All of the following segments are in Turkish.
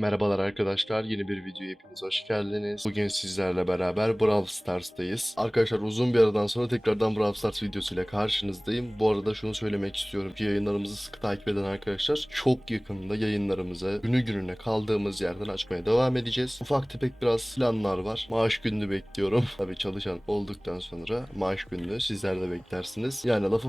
Merhabalar arkadaşlar, yeni bir videoya hepiniz hoş geldiniz. Bugün sizlerle beraber Brawl Stars'tayız. Arkadaşlar uzun bir aradan sonra tekrardan Brawl Stars videosuyla karşınızdayım. Bu arada şunu söylemek istiyorum ki yayınlarımızı sıkı takip eden arkadaşlar çok yakında yayınlarımızı günü gününe kaldığımız yerden açmaya devam edeceğiz. Ufak tefek biraz planlar var. Maaş gününü bekliyorum. Tabii çalışan olduktan sonra maaş gününü sizler de beklersiniz. Yani lafı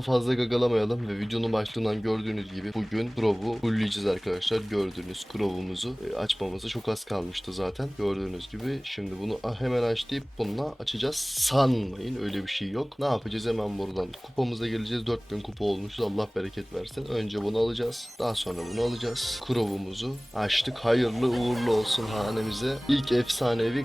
fazla gagalamayalım ve videonun başlığından gördüğünüz gibi bugün Crow'u fullleyeceğiz arkadaşlar. Gördüğünüz Crow'umuzu açmamıza çok az kalmıştı zaten. Gördüğünüz gibi şimdi bunu ah, hemen aç deyip bununla açacağız. Sanmayın öyle bir şey yok. Ne yapacağız hemen buradan kupamıza geleceğiz. 4000 kupa olmuşuz. Allah bereket versin. Önce bunu alacağız. Daha sonra bunu alacağız. Crow'umuzu açtık. Hayırlı uğurlu olsun hanemize. İlk efsanevi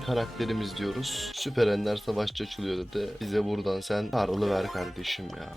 karakterimiz diyoruz. Süper Ender Savaşçı açılıyor dedi. Bize buradan sen Karl'ı ver kardeşim ya.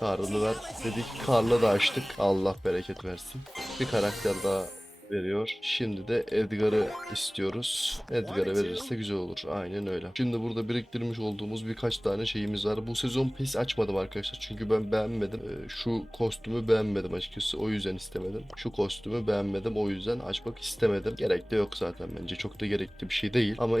Karl'ı ver dedik. Karl'ı da açtık. Allah bereket versin. Bir karakter daha veriyor. Şimdi de Edgar'ı istiyoruz. Edgar'a verirse güzel olur. Aynen öyle. Şimdi burada biriktirmiş olduğumuz birkaç tane şeyimiz var. Bu sezon pes açmadım arkadaşlar. Çünkü ben beğenmedim. Ee, şu kostümü beğenmedim açıkçası. O yüzden istemedim. Şu kostümü beğenmedim. O yüzden açmak istemedim. Gerek de yok zaten bence. Çok da gerekli bir şey değil. Ama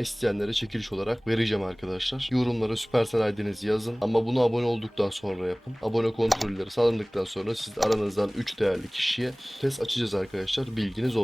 isteyenlere çekiliş olarak vereceğim arkadaşlar. Yorumlara Supercell ID'nizi yazın. Ama bunu abone olduktan sonra yapın. Abone kontrolleri sağlandıktan sonra siz aranızdan 3 değerli kişiye pes açacağız arkadaşlar. Bilginiz olsun.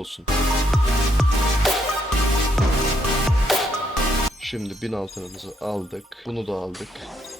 Şimdi bin altınımızı aldık. Bunu da aldık.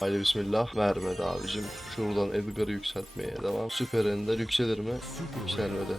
Haydi bismillah. Vermedi abicim. Şuradan Edgar'ı yükseltmeye devam. Süper Ender yükselir mi? Yükselmedi.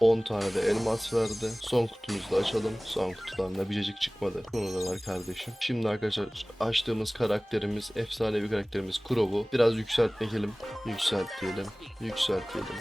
10 tane de elmas verdi. Son kutumuzu da açalım. Son kutudan da biricik çıkmadı. Bunu da var kardeşim. Şimdi arkadaşlar açtığımız karakterimiz, efsanevi karakterimiz Crow'u biraz yükseltmeyelim. Yükseltmeyelim. Yükseltmeyelim.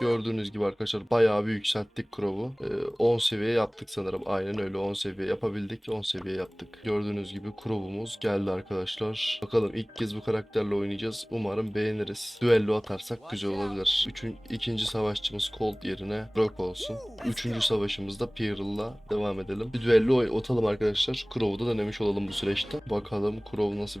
Gördüğünüz gibi arkadaşlar bayağı bir yükselttik Crow'u. Ee, 10 seviye yaptık sanırım. Aynen öyle 10 seviye yapabildik. 10 seviye yaptık. Gördüğünüz gibi Crow'umuz geldi arkadaşlar. Bakalım ilk kez bu karakterle oynayacağız. Umarım beğeniriz. Düello atarsak güzel olabilir. Üçün, ikinci savaşçımız Colt yerine Brock olsun. Üçüncü savaşımızda Pearl'la devam edelim. Bir düello atalım arkadaşlar. Crow'u da denemiş olalım bu süreçte. Bakalım Crow nasıl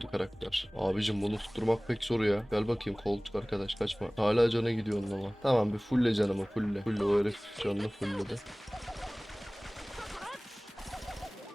bir karakter. Abicim bunu tutturmak pek zor ya. Gel bakayım Colt arkadaş kaçma. Hala cana gidiyor ama. Tamam bir fulle canımı fulle. Fulle herif canını fulledi.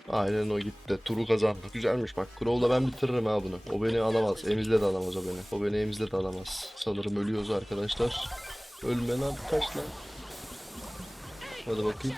Aynen o gitti. Turu kazandık. Güzelmiş bak. Crow'la ben bitiririm ha bunu. O beni alamaz. Emizle de alamaz o beni. O beni emizle de alamaz. Sanırım ölüyoruz arkadaşlar. Ölme lan. Kaç lan. Hadi bakayım.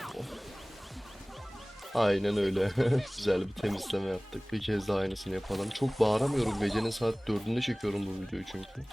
Aynen öyle. Güzel bir temizleme yaptık. Bir kez daha aynısını yapalım. Çok bağıramıyorum. Gecenin saat 4'ünde çekiyorum bu videoyu çünkü.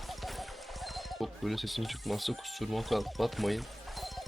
Çok böyle sesim çıkmazsa kusuruma kalk batmayın.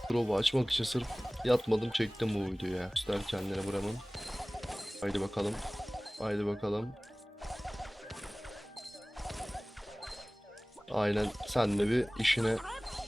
Pro'u açmak için sırf yatmadım çektim bu videoyu ya. Göster kendine buramın. Haydi bakalım. Haydi bakalım. Aynen sen de bir işine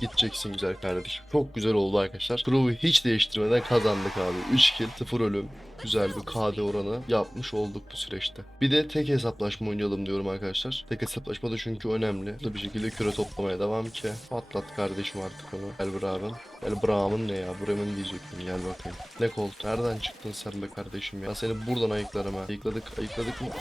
gideceksin güzel kardeşim. Çok güzel oldu arkadaşlar. Pro'yu hiç değiştirmeden kazandık abi. 3 kill 0 ölüm. Güzel bir KD oranı yapmış olduk bu süreçte. Bir de tek hesaplaşma oynayalım diyorum arkadaşlar. Tek hesaplaşma da çünkü önemli. Hızlı bir şekilde küre toplamaya devam ki. Patlat kardeşim artık onu. Gel Braum'ın. Gel Braum'ın ne ya? Bremen diyecektim. Gel bakayım. Ne Colt? Nereden çıktın sen be kardeşim ya? Seni buradan ayıklarım ha. Ayıkladık. Ayıkladık mı?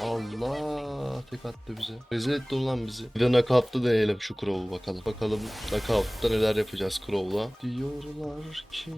Allah. Tek attı bize. Rezil ettin lan bizi. Bir de knockout'ta deneyelim şu Crow'u bakalım. Bakalım knockout'ta neler yapacağız Crow'la. Diyorlar ki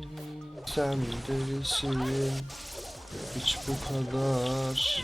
sen delisin. Hiç bu kadar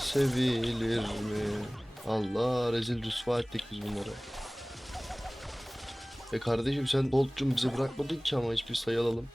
sevilir mi? Allah rezil rüsva ettik biz bunları. E kardeşim sen Bolt'cum bize bırakmadın ki ama hiçbir sayı alalım.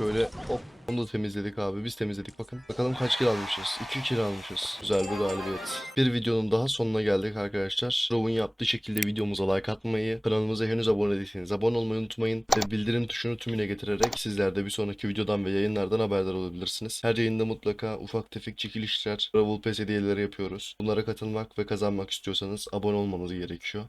Böyle hop onu da temizledik abi. Biz temizledik bakın. Bakalım kaç kill almışız. 2 kill almışız. Güzel bir galibiyet. Bir videonun daha sonuna geldik arkadaşlar. Rov'un yaptığı şekilde videomuza like atmayı, kanalımıza henüz abone değilseniz abone olmayı unutmayın. Ve bildirim tuşunu tümüne getirerek sizler de bir sonraki videodan ve yayınlardan haberdar olabilirsiniz. Her yayında mutlaka ufak tefek çekilişler, Ravul Pass hediyeleri yapıyoruz. Bunlara katılmak ve kazanmak istiyorsanız abone olmanız gerekiyor.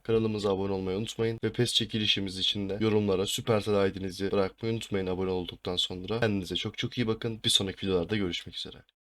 Kanalımıza abone olmayı unutmayın. Ve PES çekilişimiz için de yorumlara Supercell ID'nizi bırakmayı unutmayın abone olduktan sonra. Kendinize çok çok iyi bakın. Bir sonraki videolarda görüşmek üzere.